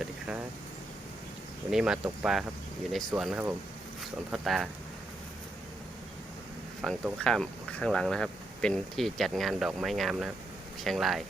วัสดีครับ วันนี้มาตกปลาครับ อยู่ในสวนครับผมสวนพ่อตา ฝั่งตรงข้ามข้างหลังนะครับ เป็นที่จัดงานดอกไม้งามนะครับเชียงราย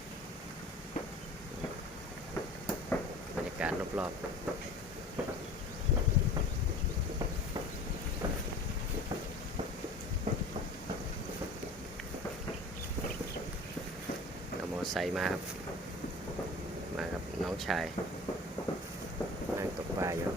บรรยากาศรอบๆเอามอไซค์มาครับ มากับน้องชาย นั่งตกปลาอยู่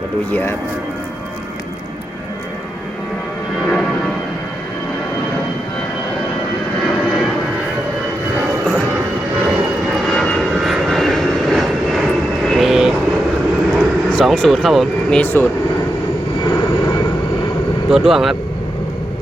มาดูเหยื่อครับมีสองสูตรครับผม มีสูตร ตัวด้วงครับ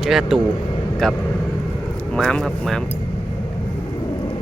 แล้วก็ตูกับม้ามครับม้าม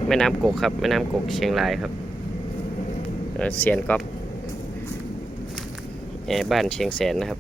แม่น้ำกกครับ แม่น้ำกกเชียงรายครับเซียนก๊อฟแอร์บ้านเชียงแสนนะครับ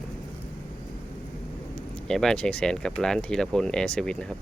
แอร์บ้านเชียงแสนกับร้านธีรพลแอร์สวิตนะครับ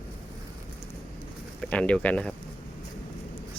อันเดียวกันนะครับ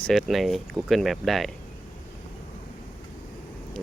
เซิร์ชใน Google Map ได้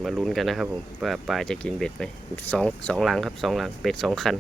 มาลุ้นกันนะครับผมว่าปลาจะกินเบ็ดไหมสองสองหลังครับสองหลังเบ็ดสองคัน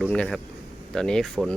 ลุ้นกันครับ ตอนนี้ฝน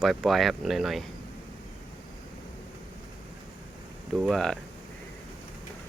ปล่อยๆครับหน่อยๆ ดูว่า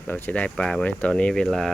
เราจะได้ปลาไหมตอนนี้เวลา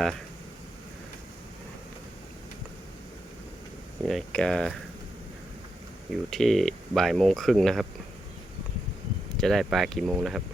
นาฬิกาอยู่ที่บ่ายโมงครึ่งนะครับ จะได้ปลากี่โมงนะครับ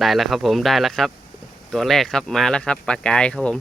ได้แล้วครับผมได้แล้วครับ ตัวแรกครับมาแล้วครับปลากายครับผม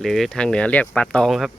หรือทางเหนือเรียกปลาตองครับ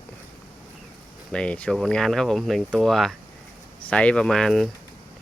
ในโชว์ผลงานครับผมหนึ่งตัวไซส์ประมาณ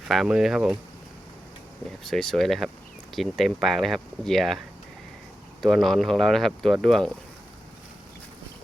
ฝ่ามือครับผม นี่ครับสวยๆเลยครับ กินเต็มปากเลยครับเหยื่อตัวหนอนของเรานะครับ ตัวด้วง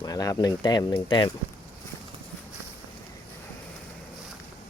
มาแล้วครับหนึ่งแต้มหนึ่งแต้ม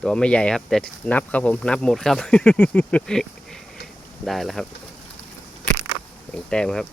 ตัวไม่ใหญ่ครับ แต่นับครับผมนับหมดครับ ได้แล้วครับหนึ่งแต้มครับ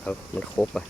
เอามันครบอะ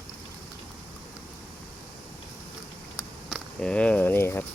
เออนี่ครับ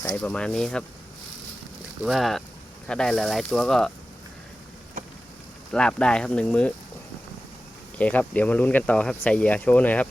ใส่ประมาณนี้ครับหรือว่า ถ้าได้หลาย ๆ ตัวก็ลาบได้ครับหนึ่งมื้อโอเคครับเดี๋ยวมาลุ้นกันต่อครับใส่เหยื่อโชว์หน่อยครับ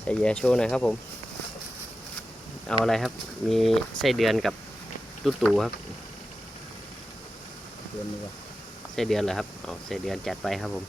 ใส่เหยื่อโชว์หน่อยครับผม เอาอะไรครับ มีไส้เดือนกับตุ๊ตูครับเดือนนี้ว่ะไส้เดือนเหรอครับเอาไส้เดือนจัดไปครับผม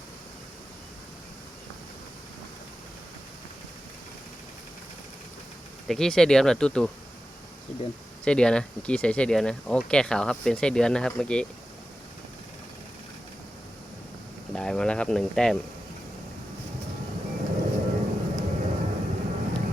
แต่กี้ไส้เดือนแบบตุ๊ตูที่เดือน ไส้เดือนนะเมื่อกี้ใส่ไส้เดือนนะโอ้แก้ข่าวครับเป็นไส้เดือนนะครับเมื่อกี้ได้มาแล้วครับหนึ่งแต้ม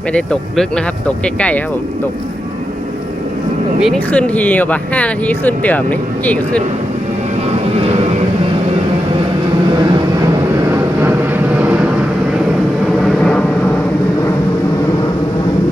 ไม่ได้ตกลึกนะครับ ตกใกล้ๆครับผมตกผมวินี่ขึ้นทีกับปะห้านาทีขึ้นเตื่อมนี่กี่ก็ขึ้น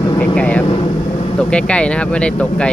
ตกใกล้ๆครับ ตก ใกล้ๆนะครับ ไม่ได้ตกไกล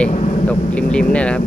ตกริมๆเนี่ยนะครับ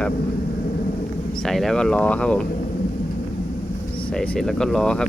ครับ ใส่แล้วก็รอครับผม ใส่เสร็จแล้วก็รอครับ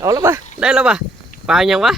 เอาแล้วปะได้แล้วปะปลายังวะ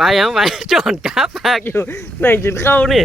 ปลายังไปจอนกราฟพากอยู่นั่งกินข้าวนี่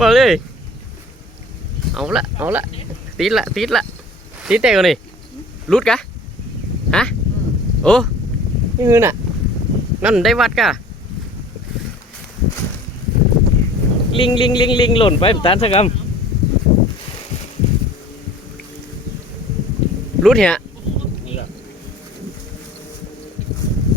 มาเลย เอาละ เอาละ ติดละ ติดละ ติดแต่ก่อนนี่ รุดกะฮะโอ้นี่คือน่ะ นั่นได้วัดกะลิงลิงลิงลิงหล่นไปตานสักคำรุดเหรอนี่แหละ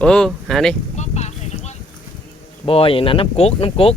โอ้หานี่บอยอย่างนั้นน้ำกกน้ำกก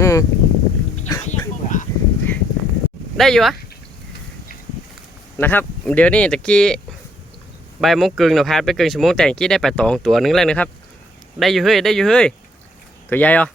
อืมได้อยู่อะ นะครับ เดี๋ยวนี้ตะกี้ใบายโมงกึ่งเราพานไปกึ่งชั่วโมงแต่งกี้ได้ไปตองตัวหนึงแล้วนะครับ ได้อยู่เฮ้ยได้อยู่เฮ้ยตัวใหญ่เหรอ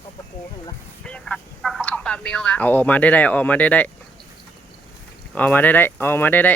เอาประตูให้ละปลาเมลอะเอาออกมาได้ได้ออกมาได้ได้ออกมาได้ได้ออกมาได้ได้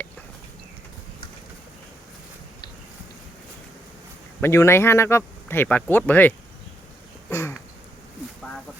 มันอยู่ในห้านะก็ไถ่ปลากดบ่เฮ้ยปลาก็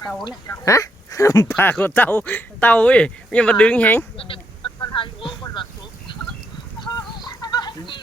เต่าเนี่ยปลาก็เต่าเต่าเว้ยยังมาดึงแฮงคนไทยรู้คนแบบรู้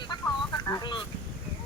ก็ท้อกันนะ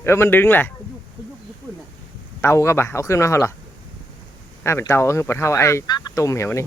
เออมันดึงแหละพยุกพยุกญี่ปุ่นเนี่ยเต่าก็บ่ะเอาขึ้นมาเขาเหรอถ้าเป็นเต่าก็คือปลาเท่าไอ้ตุ่มเหวนี่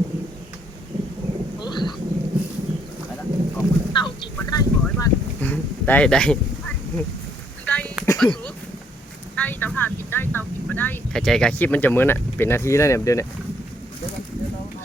ไปละออกมาเต่ากินมาได้หอยมันได้ได้ได้ปลาทูได้ตะผ่านกินได้เต่ากินมาได้หายใจกับคลิปมันจะเหมือนอะเป็นนาทีแล้วเนี่ยเดี๋ยวเนี่ย เดี๋ยวมันเดี๋ยวเราเอามา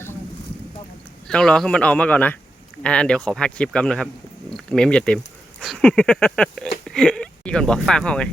ต้ม ต้องรอให้มันออกมาก่อนนะอะเดี๋ยวขอพักคลิปกันนะครับ เมมอย่าเต็มพี่ก่อนบอกฟ้าห้องไง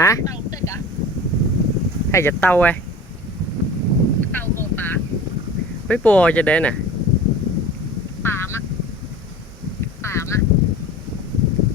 ฮะเต่าเด็กอะให้จะเต่าไงเต่าโกปลาไม่ปอจะได้น่ะปลามะปลามะ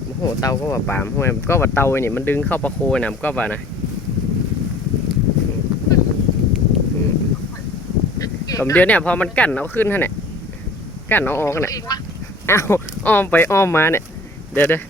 โอ้โหเต่าก็ว่าปามห้วยก็ว่าเต่าไอ้นี่มันดึงเข้าประโคน่ะมันก็ว่านะ ผมเดียวเนี่ยพอมันกั้นเอาขึ้นฮะเนี่ยกั้นเอาออกเนี่ยเองวะเอาอ้อมไปอ้อมมาเนี่ยเดี๋ยวเดี๋ยว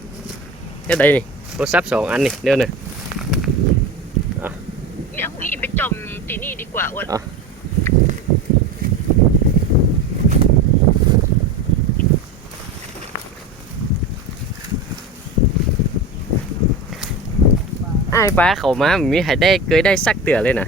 เดี๋ยวใดนี่โทรศัพท์สองอันนี่เดี๋ยวเนี่ยเนี่ยพี่ไปจมตีนี่ดีกว่าอ้วนไอ้ายป้าเขามามันมีใครได้เคยได้สักเตือเลยนะ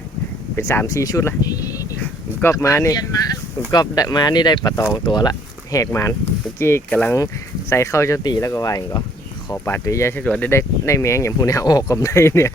เป็นสามสี่ชุดละ นี่ผมก็มานี่เรียนมาผมก็ได้มานี่ได้ปลาตองตัวละแหกมันเมื่อกี้กำลังใส่เข้าเจ้าตีแล้วก็ว่าอย่างก็ขอปลาตัวใหญ่สักตัวได้ได้ได้แมงอย่างพูเนี่ยออกกลมได้เนี่ย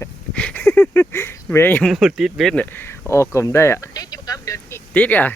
แมงอย่างพูติดเบ็ดเนี่ยออกกลมได้อะติดอยู่กับเดือนอีกติดอะ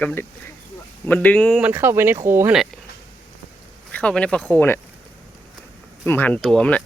กำมันดึงมันเข้าไปในโคฮะเนี่ยเข้าไปในปลาโคเนี่ยมันหันตัวมันน่ะ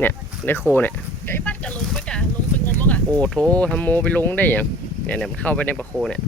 เนี่ยในโคเนี่ยไอ้บ้านจะลงไปกะลงไปงมมั้งอะโอ้โถทำโมไปลงได้ยัง เนี่ยเนี่ยมันเข้าไปในปลาโคเนี่ย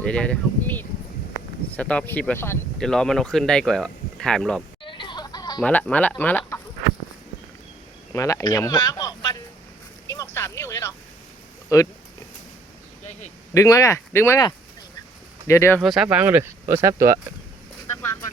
เดี๋ยวเดี๋ยวเดี๋ยวมีดสต็อปคลิปอะฟันเดี๋ยวรอมันเอาขึ้นได้ก่อนอะถ่ายมันรอบมาละมาละมาละมาละยำหัวม้าบอกปันนี่บอกสามนิ้วเลยเหรอดึงมากะดึงมากะเดี๋ยวเดี๋ยวโทรศัพท์วางก่อนเลยโทรศัพท์ตัวสักวางก่อน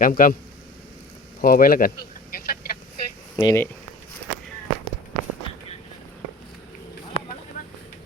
กำกำพอไปแล้วกันอย่างสักอย่างเคยนี่นี่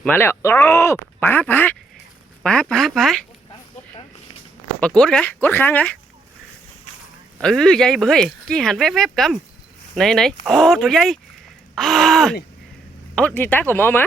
มาแล้ว โอ้ป๋าป๋าป๋าป๋าป๋าปรากฏกะกดค้างกะเออใหญ่เบยกี่หันแวบๆกำไหนไหนโอ้ตัวใหญ่อ้าเอาทีตาผมเอามา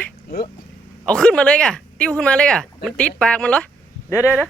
เอาขึ้นมาเลยกะติ้วขึ้นมาเลยกะมันติดปากมันเหรอเดี๋ยวเดี๋ยวเดี๋ยว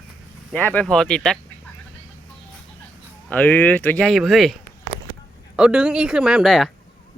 เนี่ยไปพอตีตักเออตัวใหญ่เบยเอาดึงอีขึ้นมามันได้อะ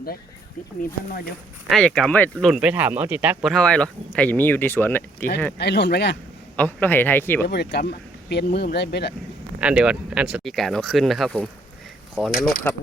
ได้ติดมีท่านน้อยเดียว อะอย่ากำไว้หล่นไปถามเอาตีตักปวดเท่าไหรเหรอไทยมีอยู่ที่สวนน่ะตีห้าไอ้หล่นไปกันเอาเราให้ไทยขี้บเดี๋อยวบริกรรมเปลี่ยนมือมาได้เบ็ดอะอันเดียวกันอันสติการเอาขึ้นนะครับ ผม ขอนรกครับ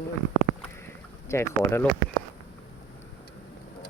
ใจขอนรก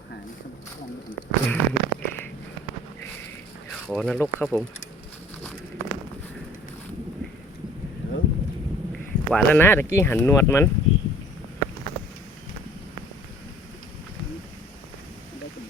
หานี่ครับลองดูขอนรกครับผมหวานแล้วนะตะกี้หันหนวดมัน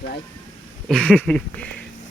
ได้เป็นไร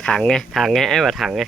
ถังไงถังไงไอ้ว่าถังไง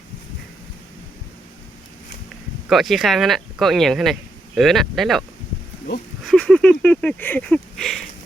เกาะขี้ข้างฮะนะเกาะเอียงฮะไหนเออน่ะได้แล้ว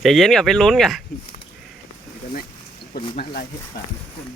ใจเย็นกับไปลุ้นกะจะไหมคนมาลายให้ปากคน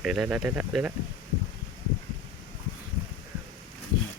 เดี๋ยวได้ได้ได้ได้ได้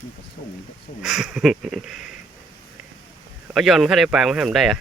นี่ก็ส่งก็ส่งเอาย้อนเข้าในปากมาทำได้อะ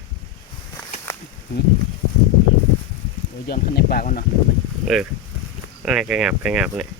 โดยย้อนขึ้นในปากมันเนาะอ่ากระงับกระงับเนี่ย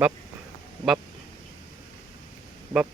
บับบับบับ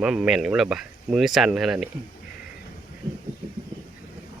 มันแม่นอยู่แล้วบะมือสั่นขนาดนี้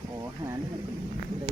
ขอหานี่มันได้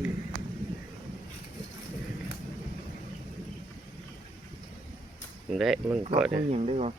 ได้มันก็ได้ยังได้ก่อน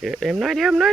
เดี๋ยวเอ็มน้อยเดียวเอ็มน้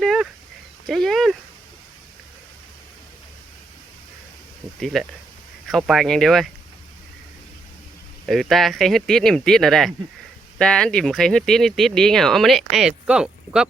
อยเดียวใจเย็นติดแหละเข้าปากอย่างเดียวเว้ยเออตาใครฮึดติดนี่มันติดนะได้ตาอันดิมใครฮึดติดนี่ติดดีเงาเอามานี่ไอ้กล้องก๊อฟ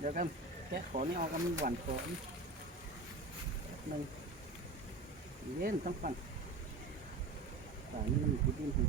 เดี๋ยวกันแค่ขอนี่เอากันหวานขอนี่หนึ่งเล่นต้องฟันสายนี่มันพุดดิ้นถึง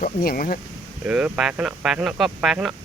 ก็เหนียงมาฮะเออปากข้างนอกปากข้างนอกก็ปากข้างนอก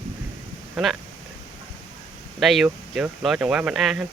ข้างหน้าได้อยู่เดี๋ยวรอจังหวะมันอ้าฮัน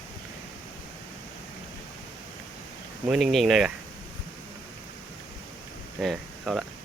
มือนิ่งๆเลยอะเออเข้าละ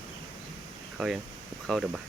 เข้ายังเข้าเดี๋ยวบ่า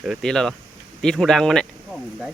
เออตีแล้วเหรอตีหูดังมันเนี่ยกล้องได้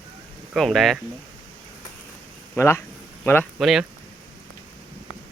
ก็ผมได้อะมาละมาละมาเนี่ย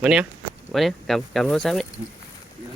มาเนี่ยมาเนี่ย cầm cầm โทรศัพท์นี่เอา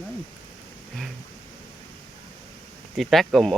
เลย ตีตักกลมเ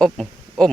อาไม้อะอมอม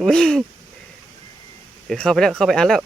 อุ๊ยเออเข้าไปแล้วเข้าไปอ่านแล้ว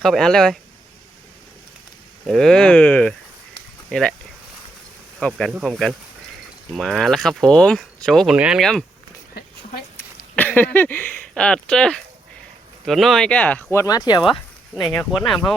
เข้าไปอ่านแล้วไอ้เออ นี่แหละพร้อมกันพร้อมกัน มาแล้วครับผม โชว์ผลงานครับอาจจะตัวน้อยก็ขวดมาเทียบวะนี่ครับขวดน้ำเขา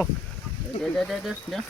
เดี๋ยวเดี๋ยวเดี๋ยวเดี๋ยวเดี๋ยว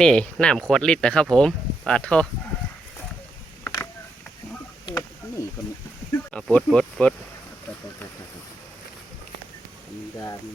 นี่น้ำขวดลิตรนะครับผมปาดโทปวด นี่คนนี้เอาปุดปุดปุดไปไปไปไปมีดามี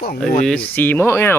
กล้องเอนวดอนี่สีหม้อเงา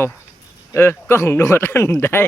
เออกล้องหนวดอันได้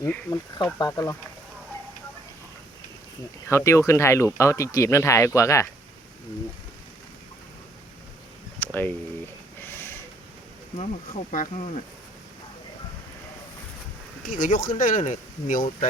อื้อมันเข้าปากกันหรอเขาติ้วขึ้นถ่ายรูปเอาตีกีบนั่นถ่ายกว่าก่ะอืมเอ้ยน้ำมันเข้าปากข้างนั้นน่ะกี้ก็ยกขึ้นได้เลยเนี่ยเหนียวไต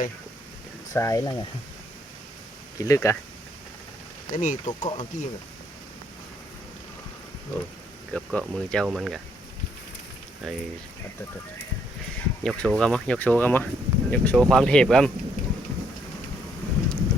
สายแล้วไง กินลึกอะแล้วนี่ตัวเกาะเมื่อกี้เนี่ยเกือบเกาะมือเจ้ามันกะเอ้ยเอาเดี๋ยวเดี๋ยวยกโชว์กันมั้ยกโชว์กันมั้ยยกโชว์ความเทพกัน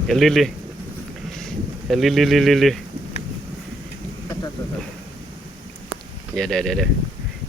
อย่าลื่นเลยอย่าลื่นลื่นลื่นลื่นลื่นเอาเดี๋ยวเดี๋ยวเดี๋ยวเดี๋ยวเดี๋ยวเดี๋ยว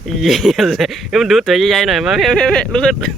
เดี๋ยวเยี่ยเลยให้มันดูตัวใหญ่ๆหน่อยมาเพ่เพ่เพ่ลุกขึ้น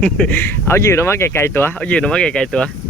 เอายืนออกมาไกลๆตัวเอายืนออกมาไกลๆตัวเอา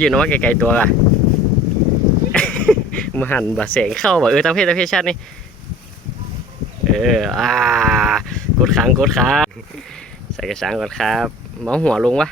ยืนออกมาไกลๆตัวอะมาหันบะแสงเข้าบะเออตั้งเพศตั้งเพศชาตินี่เอออ่ากดขังกดขาใส่กระสังก่อนครับเมาหัวลงวะ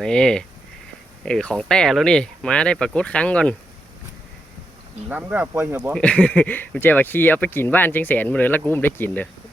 นี่เออของแต่แล้วนี่ มาได้ปรากฏครั้งก่อนลำก็ปล่อยเหี่ยบ่มันเจ๊ว่าขี้เอาไปกินบ้านจังแสนมาเลยแล้วกูไม่ได้กินเลยจิ๊กแส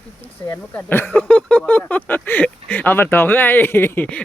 นมันก็เดี๋ยวเดี๋ยวตัวนะเอามาต่อให้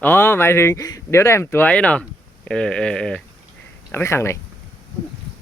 อ๋อหมายถึง เดี๋ยวได้มตัวไอ้เนาะเออเออเออเอาไปข้างไหน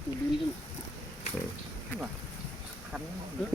อีดินดินคัน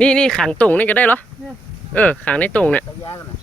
นี่นี่ขังตุ่งนี่ก็ได้เหรอเนี่ยเออขังในตุ่งเนี่ยตะยากันนะ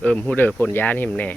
เออหูเด้อพ่นยานี่มันแน่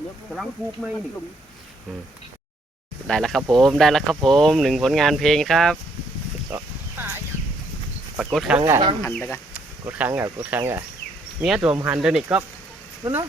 เดี๋ยวกำลังปลูกไม่นี่ได้แล้วครับผมได้แล้วครับผมหนึ่งผลงานเพลงครับตายอะปรากฏครั้งอะหันไปกัน กดครั้งอะกดครั้งอะเมียตัวมหันเดี๋ยวนี้ก็นั่นนะ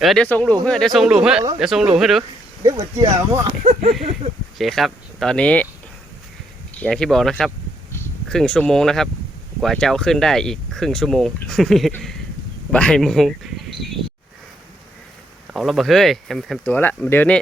เออเดี๋ยวส่งรูปให้เดี๋ยวส่งรูปให้เดี๋ยวส่งรูปให้ดูเด็กว่าเจียมั้งโอเคครับ ตอนนี้ อย่างที่บอกนะครับ ครึ่งชั่วโมงนะครับ กว่าจะเอาขึ้นได้อีกครึ่งชั่วโมงบ่ายโมงเอาและบ่เฮ้ยแฮมแฮมตัวละเดี๋ยวนี้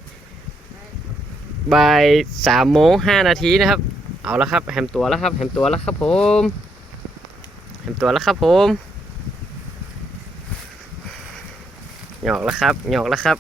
บ่ายสามโมงห้านาทีนะครับ เอาละครับแฮมตัวแล้วครับแฮมตัวแล้วครับผม แฮมตัวแล้วครับผมหยอกแล้วครับหยอกแล้วครับ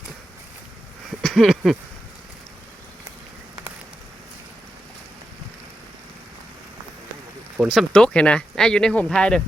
ฝนสัมตกเห็นนะอะอยู่ในห่มไทยเด้อ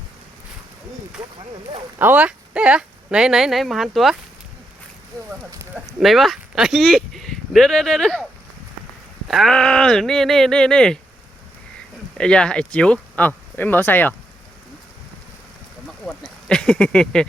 เอาวะได้เหรอไหนไหนไหนมาหันตัว ไหนวะไอ้ยเดี๋ยวเดี๋ยวเดี๋ยวเดี๋ยวอ้าวนี่นี่นี่นี่ไอ้ยาไอ้จิ๋วเอ้าไอ้หมอใส่เหรอ เนี่ย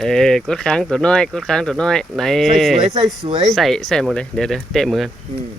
เออกดค้างตัวน้อยกดค้างตัวน้อยไหนใส่สวยใส่สวยใส่ใส่หมดเลยเดี๋ยวเดี๋ยวเตะมืออืม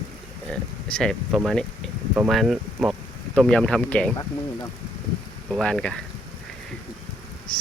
ใส่ประมาณนี้ ประมาณหมอกต้มยำทำแกงปักมือเนาะประมาณกะ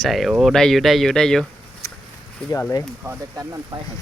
ใส่โอ้ได้อยู่ได้อยู่ได้อยู่สุดยอดเลยผมขอเด็กกันนั่นไปให้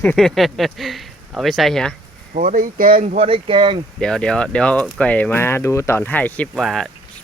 เอาไปใส่เหรอพอได้แกงพอได้แกง เดี๋ยวเดี๋ยวเดี๋ยวก่อยมาดูตอนท้ายคลิปว่า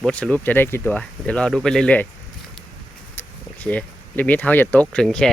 บทสรุปจะได้กี่ตัว เดี๋ยวรอดูไปเรื่อยๆ โอเค ลิมิตเขาจะตกถึงแค่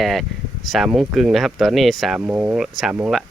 สามโมงกึ่งนะครับ ตอนนี้สามโมงสามโมงละ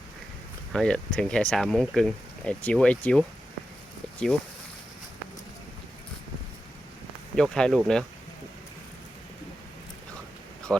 เขาจะถึงแค่สามโมงกึ่งไอ้จิ๋วไอ้จิ๋วไอ้จิ๋วยกถ่ายรูปเนาะขอ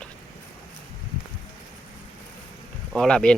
อ๋อลาเบน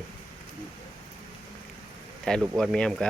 ถ่ายรูปอวดเมียมก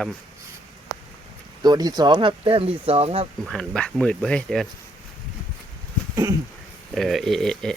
ำตัวที่สองครับ แต้มที่สองครับหันบะมืดเบ้ยเดิน เออเอะเอะเอะ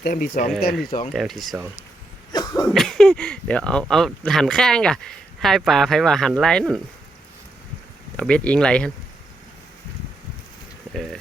แต้มที่สองเออแต้มที่สองแต้มที่สองเดี๋ยวเอาเอาหันข้างกะท้ายป่าไผว่าหันไรนั่นเอาเบ็ดอิงไรฮันเออ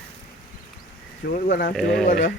ช่วยอ้วนนะเอช่วยออ้วนนะ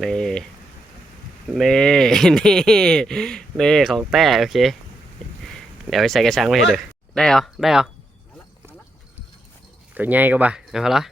เน่เน่นี่นี่ของแต้โอเค เดี๋ยวไปใส่กระชังไว้ให้เด้อได้เหรอได้เหรอมาละมาละตัวใหญ่ก็บ่าเอาละ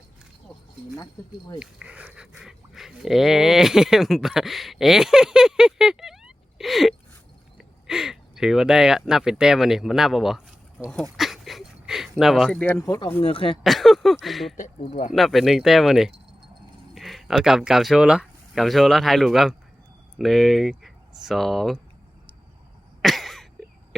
โอ้สีนักตึ๊กๆ เว้ยเอ๊ะเอ๊ะถือว่าได้อะนับเป็นแต้มมันนี่มันนับบ่บ่โอ้โหนับบ่สิเดือนโพดออกเงือกเลยมันดูเตะดูด้วยนับเป็นหนึ่งแต้มมันนี่เอากลับกลับโชว์แล้วกลับโชว์แล้วถ่ายรูปกันหนึ่งสอง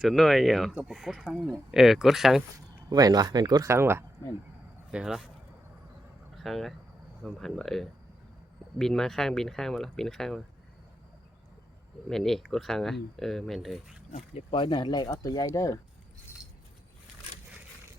สุดหน่อยเหี่ยวก็ปรากฏครั้งเนี่ยเออกดครั้งแม่นวะแม่นกดครั้งวะแม่นเนี่ยเหรอครั้งนะลมหันมาเออ บินมาข้างบินข้างมาแล้วบินข้างมาแม่นนี่กดครั้งนะเออแม่นเลยเอาเดี๋ยวปล่อยหน่อยแหลกเอาตัวใหญ่เด้อ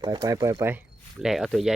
ไปไปไปไปแหลกเอาตัวใหญ่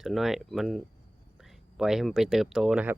จนน้อยมันปล่อยให้มันไปเติบโตนะครับ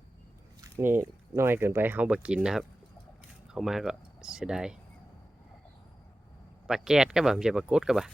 นี่น้อยเกินไปเขาบ่กินนะครับเขามาก็เสียดายปลาแกดก็บ่ไม่ใช่ปลากดก็บ่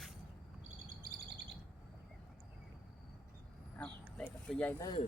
เอาแหลกเอาตัว ใหญ่เด้อ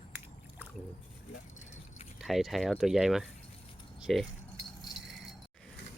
ไทยไทยเอาตัวใหญ่มา โอเค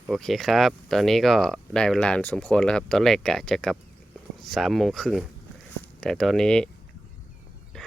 โอเคครับ ตอนนี้ก็ได้เวลาสมควรแล้วครับ ตอนแรกกะจะกลับสามโมงครึ่ง แต่ตอนนี้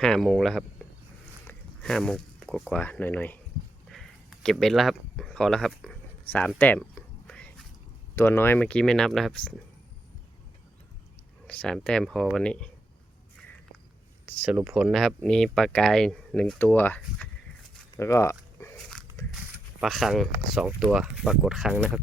ห้าโมงแล้วครับห้าโมงกว่าๆหน่อยๆ เก็บเบ็ดแล้วครับ พอแล้วครับสามแต้ม ตัวน้อยเมื่อกี้ไม่นับนะครับสามแต้มพอวันนี้ สรุปผลนะครับ มีปลากายหนึ่งตัว แล้วก็ปลาคังสองตัวปรากฏคังนะครับ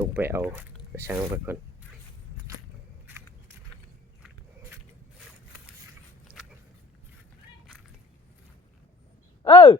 ลงไปเอากระชังไปก่อนเออ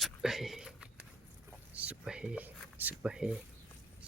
สุบเฮสุบเฮสุบเฮ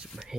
สุบเฮ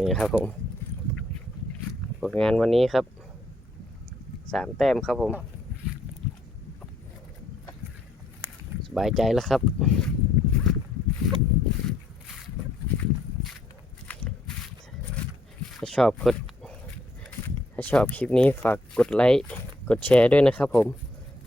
นี่ครับผมผลงานวันนี้ครับ สามแต้มครับผม สบายใจแล้วครับ ถ้า ชอบกด ถ้าชอบคลิปนี้ฝากกดไลค์กดแชร์ด้วยนะครับผม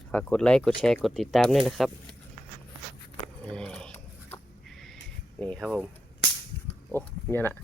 ฝากกดไลค์กดแชร์กดติดตามด้วยนะครับ นี่ครับผม โอ้เนี่ยนะ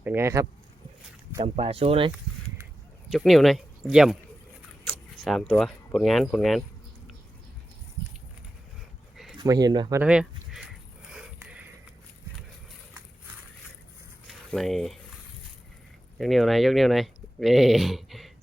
เป็นไงครับจำปาโชว์หน่อยยกนิ้วหน่อยเยี่ยมสามตัว ผลงานผลงาน มาเห็นป่ะมาทำไมอะ นยกนิ้วหน่อยยกนิ้วหน่อยเอ้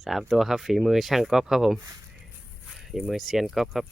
สามตัวครับฝีมือช่างก๊อฟครับผม ฝีมือเซียนก๊อฟครับ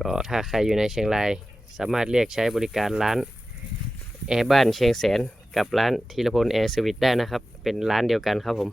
ก็ถ้าใครอยู่ในเชียงราย สามารถเรียกใช้บริการร้านแอร์บ้านเชียงแสนกับร้านธีรพลแอร์สวิตได้นะครับ เป็นร้านเดียวกันครับผม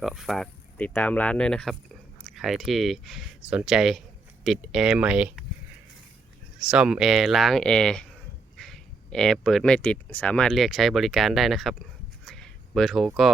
ก็ฝากติดตามร้านด้วยนะครับ ใครที่สนใจติดแอร์ใหม่ ซ่อมแอร์ล้างแอร์ แอร์เปิดไม่ติดสามารถเรียกใช้บริการได้นะครับ เบอร์โทรก็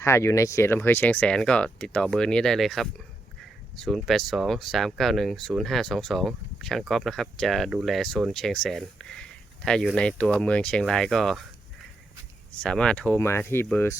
ถ้าอยู่ในเขตอำเภอเชียงแสนก็ติดต่อเบอร์นี้ได้เลยครับ 082 391 0522 ช่างก๊อฟนะครับ จะดูแลโซนเชียงแสน ถ้าอยู่ในตัวเมืองเชียงรายก็สามารถโทรมาที่เบอร์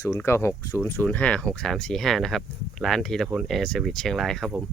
0960056345 นะครับ ร้านธีรพลแอร์เซอร์วิสเชียงรายครับผม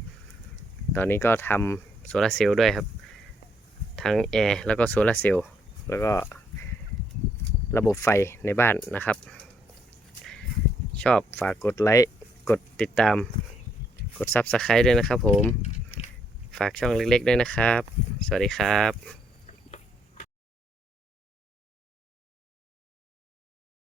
ตอนนี้ก็ทำโซลาร์เซลล์ด้วยครับ ทั้งแอร์แล้วก็โซลาร์เซลล์ แล้วก็ระบบไฟในบ้านนะครับ ชอบฝากกดไลค์ กดติดตาม กด Subscribe ด้วยนะครับผม ฝากช่องเล็กๆด้วยนะครับ สวัสดีครับ